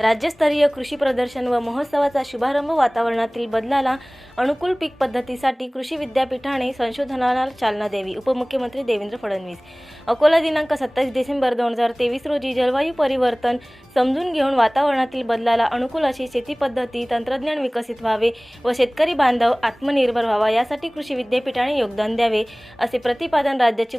राज्यस्तरीय कृषी प्रदर्शन व महोत्सवाचा शुभारंभ वातावरणातील बदलाला अनुकूल पीक पद्धतीसाठी कृषी विद्यापीठाने संशोधनाला चालना द्यावी. उपमुख्यमंत्री देवेंद्र फडणवीस. अकोला दिनांक सत्तावीस डिसेंबर दोन हजार तेवीस रोजी जलवायू परिवर्तन समजून घेऊन वातावरणातील बदलाला अनुकूल अशी शेती पद्धती तंत्रज्ञान विकसित व्हावे व शेतकरी बांधव आत्मनिर्भर व्हावा यासाठी कृषी विद्यापीठाने योगदान द्यावे असे प्रतिपादन राज्याचे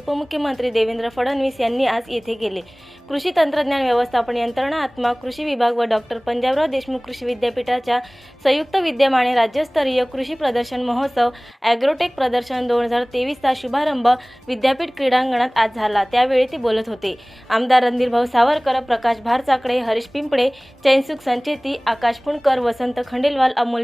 उपमुख्यमंत्री देवेंद्र फडणवीस यांनी आज येथे केले. कृषी तंत्रज्ञान व्यवस्थापन यंत्रणा आत्मा कृषी विभाग व डॉक्टर पंजाबराव देशमुख कृषी विद्यापीठाच्या संयुक्त विद्यमाने राज्यस्तरीय कृषी प्रदर्शन महोत्सव ॲग्रोटेक प्रदर्शन दोन हजार तेवीसचा शुभारंभ विद्यापीठ क्रीडांगणात आज झाला. त्यावेळी ते बोलत होते. आमदार रणधीरभाऊ सावरकर प्रकाश भारचाकडे हरीश पिंपळे चैनसुख संचेती आकाश पुणकर वसंत खंडेलवाल अमोल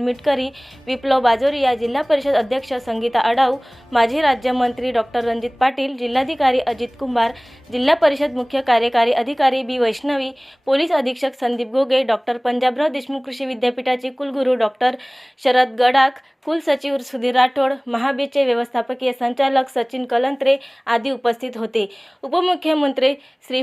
मिटकरी विप्लव बाजोरिया जिल्हा परिषद अध्यक्ष संगीता अडाऊ माजी राज्यमंत्री डॉक्टर रणजित पाटील जिल्हाधिकारी अजित कुंभार जिल्हा परिषद मुख्य कार्यकारी अधिकारी बी वैष्णवी पोलीस अधीक्षक संदीप गोगे डॉक्टर पंजाबराव देशमुख कृषी विद्यापीठाचे कुलगुरू डॉक्टर शरद गडाख कुलसचिव सुधीर राठोड महाबीचे व्यवस्थापकीय संचालक सचिन कलंत्रे आदी उपस्थित होते. उपमुख्यमंत्री श्री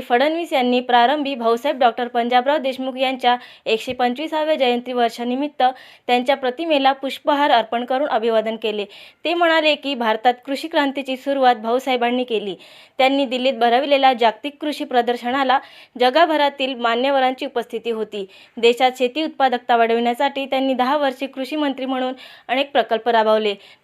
फडणवीस यांनी प्रारंभी भाऊसाहेब डॉक्टर पंजाबराव देशमुख यांच्या एकशे पंचवीसाव्या जयंती वर्षानिमित्त त्यांच्या प्रतिमेला पुष्पहार अर्पण करून अभिवादन केले. ते म्हणाले की भारतात कृषी क्रांतीची सुरुवात भाऊसाहेबांनी केली. त्यांनी दिल्लीत भरविलेल्या जागतिक कृषी प्रदर्शनाला जगभरातील मान्यवरांची उपस्थिती होती. देशात शेती उत्पादकता वाढविण्यासाठी त्यांनी दहा वर्षे कृषी मंत्री म्हणून अनेक प्रकल्प राबवले.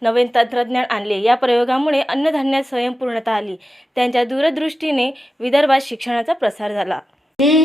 नवीन तंत्रज्ञान आणले. या प्रयोगामुळे अन्नधान्यात स्वयंपूर्णता आली. त्यांच्या दूरदृष्टीने विदर्भात शिक्षणाचा प्रसार झाला. की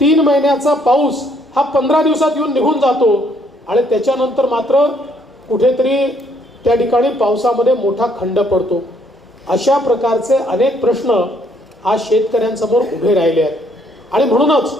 तीन महिन्याचा पाऊस हा पंधरा दिवसात येऊन निघून जातो आणि त्याच्यानंतर मात्र कुठेतरी त्या ठिकाणी पावसामध्ये मोठा खंड पडतो. अशा प्रकारचे अनेक प्रश्न आज शेतकऱ्यांसमोर उभे राहिले आहेत. आणि म्हणूनच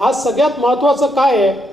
आज सगळ्यात महत्त्वाचं काय आहे?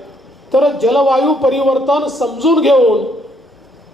तर जलवायू परिवर्तन समजून घेऊन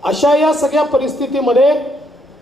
अशा या सगळ्या परिस्थितीमध्ये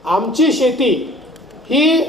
आमची शेती ही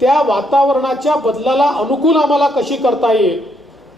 त्या वातावरणाच्या बदलाला अनुकूल आम्हाला कशी करता येईल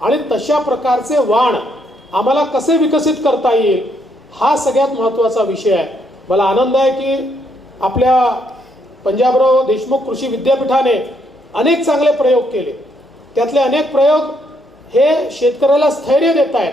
आणि तशा प्रकारचे वाण आम्हाला कसे विकसित करता येईल हा सगळ्यात महत्त्वाचा विषय आहे. मला आनंद आहे की आपल्या पंजाबराव देशमुख कृषी विद्यापीठाने अनेक चांगले प्रयोग केले. त्यातले अनेक प्रयोग हे शेतकऱ्याला स्थैर्य देत आहेत.